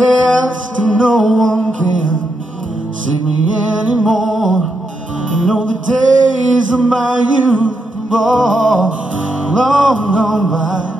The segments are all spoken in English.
outcast and no one can save me anymore. You know the days of my youth are long gone by.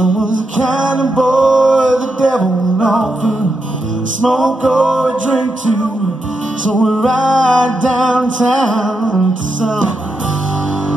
I was the kind of boy the devil to smoke or a drink to. So we ride downtown to some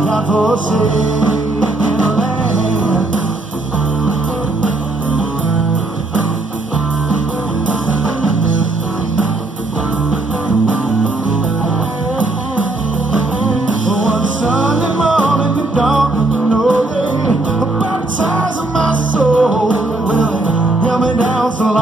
God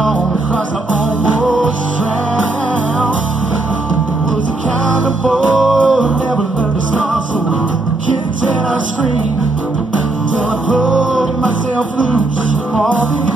long, across I almost drowned. Was the kind of boy never learned to smile, so kicked and I screamed till I pulled myself loose all these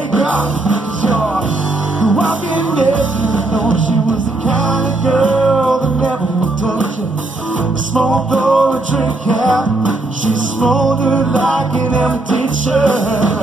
wake up, you're walking dead. You know she was the kind of girl that never would touch you. Smoked or a drink out, she smoldered like an empty burn